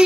う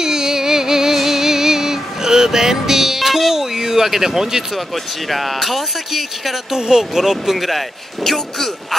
べんりというわけで本日はこちら。川崎駅から徒歩56分ぐらい。玉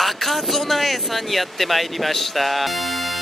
赤備えさんにやってまいりました。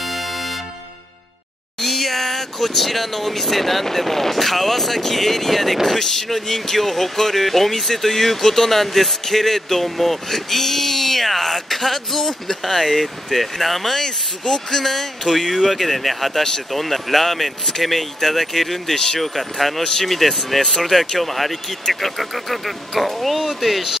こちらのお店なんでも川崎エリアで屈指の人気を誇るお店ということなんですけれどもいや赤備えって名前すごくない？というわけでね果たしてどんなラーメンつけ麺いただけるんでしょうか。楽しみですね。それでは今日も張り切ってゴゴゴゴゴゴーでした。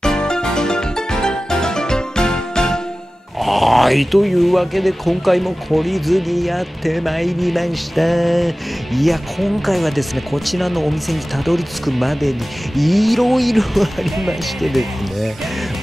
はいというわけで今回も懲りずにやってまいりました。いや今回はですねこちらのお店にたどり着くまでにいろいろありましてですね。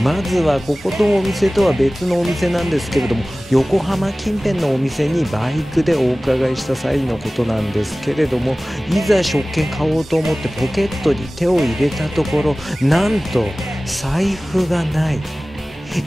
まずはこことお店とは別のお店なんですけれども横浜近辺のお店にバイクでお伺いした際のことなんですけれどもいざ食券買おうと思ってポケットに手を入れたところなんと財布がない。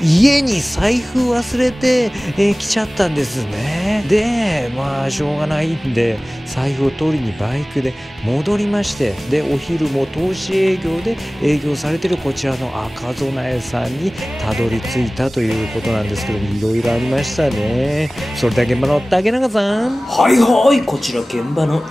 家に財布忘れて、えー、来ちゃったんですね。でまあしょうがないんで財布を取りにバイクで戻りましてでお昼も投資営業で営業されてるこちらの赤備さんにたどり着いたということなんですけどいろいろありましたね。それでは現場の竹中さん。はいはいこちら現場の、うん、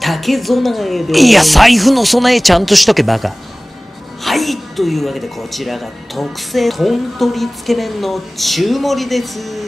竹備えでいや財布の備えちゃんとしとけバカ。はいというわけでこちらが特製豚取つけ麺の中盛りです。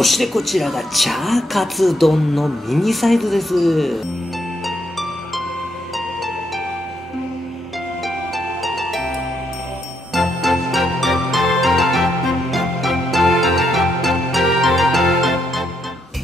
そしてこちらがチャーカツ丼のミニサイズです。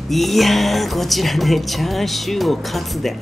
いやーこちらねチャーシューをカツで揚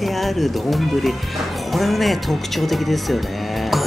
げてある丼。これはね特徴的ですよね。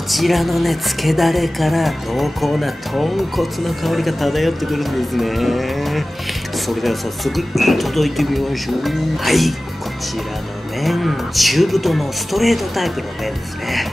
こちらのねつけだれから濃厚な豚骨の香りが漂ってくるんですね。それでは早速いただいてみましょう。はい。こちらの麺中太のストレートタイプの麺ですね。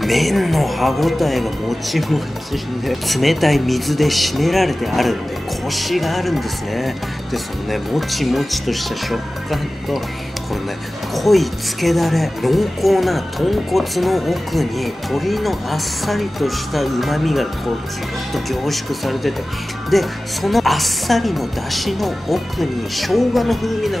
麺の歯ごたえがもちもちで冷たい水で締められてあるんでコシがあるんですね。でそのねもちもちとした食感とこれね濃いつけだれ濃厚な豚骨の奥に鶏のあっさりとしたうまみがこうギュッと凝縮されててでそのあっさりの出汁の奥に生姜の風味な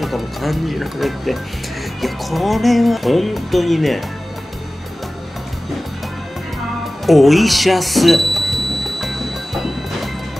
んかも感じられていやこれは本当にねおいしゃす。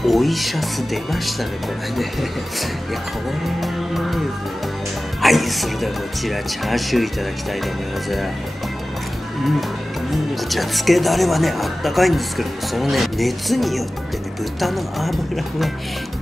おいしゃす出ましたねこれね。いやこれはうまいですねはいそれではこちらチャーシューいただきたいと思います。うん、うん、こちらつけだれはねあったかいんですけどもそのね熱によってね豚の脂が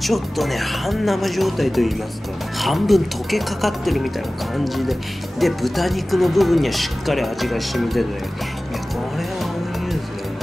ちょっとね半生状態といいますか半分溶けかかってるみたいな感じでで豚肉の部分にはしっかり味が染みてて、ね、いやこれは美味しいですね。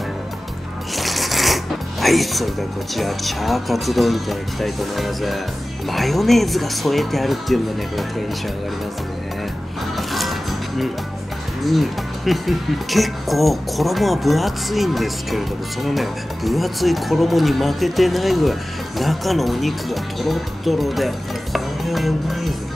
はいそれではこちらチャーカツ丼いただきたいと思います。マヨネーズが添えてあるっていうのがねこれテンション上がりますね。うん。うん。結構衣は分厚いんですけれどもそのね分厚い衣に負けてないぐらい中のお肉がとろっとろでこれはうまいぞ。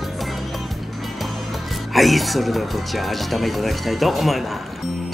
はいそれではこちら味玉いただきたいと思います。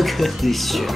がでしょう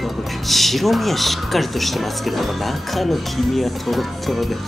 白身はしっかりとしてますけども中の黄身はとろとろでこ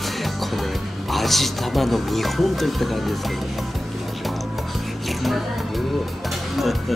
の、味玉の見本といった感じですけどいただきましょ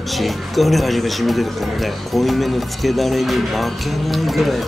うしっかり味が染みててこのね濃いめのつけだれに負けないぐらい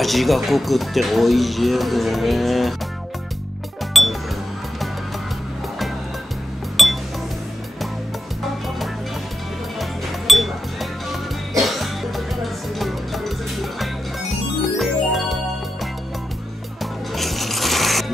味が濃くって美味しいですね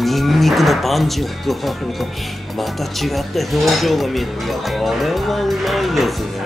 ニンニクのパンチが加わるとまた違った表情が見えるいやこれはうまいですね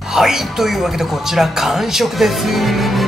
はいというわけでこちら完食です。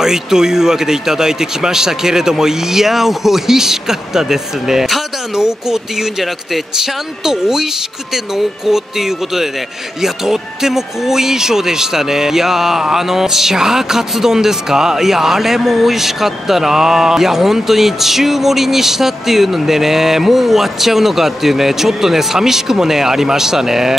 はいというわけでいただいてきましたけれどもいや美味しかったですね。ただ濃厚っていうんじゃなくてちゃんと美味しくて濃厚っていうことでね。いやとっても好印象でしたね。いやあのチャーカツ丼ですか？いやあれも美味しかったな。いや本当に中盛りにしたっていうのでねもう終わっちゃうのかっていうねちょっとね寂しくもねありましたね。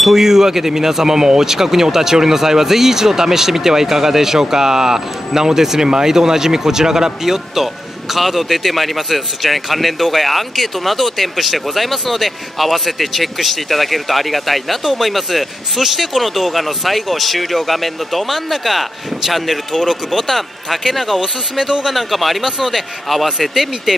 というわけで皆様もお近くにお立ち寄りの際はぜひ一度試してみてはいかがでしょうか。なおですね毎度おなじみこちらからピヨッとカード出てまいります。そちらに関連動画やアンケートなどを添付してございますので合わせてチェックしていただけるとありがたいなと思います。そしてこの動画の最後終了画面のど真ん中チャンネル登録ボタン竹永おすすめ動画なんかもありますので合わせて見て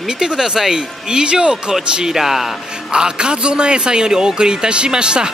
みてください。以上こちら赤備えさんよりお送りいたしました。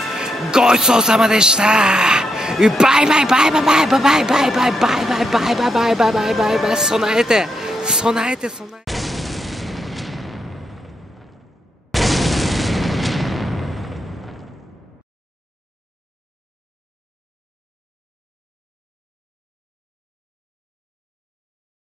ごちそうさまでした。バイバイバイバイバイバイバイバイバイバイバイバイバイバイバイバイ、バイバイ備えて備えて備えて